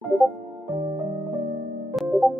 고고 고고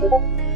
고고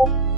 you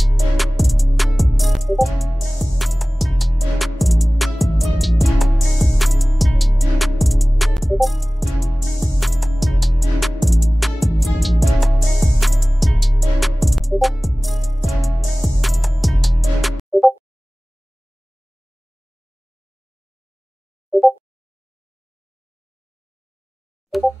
you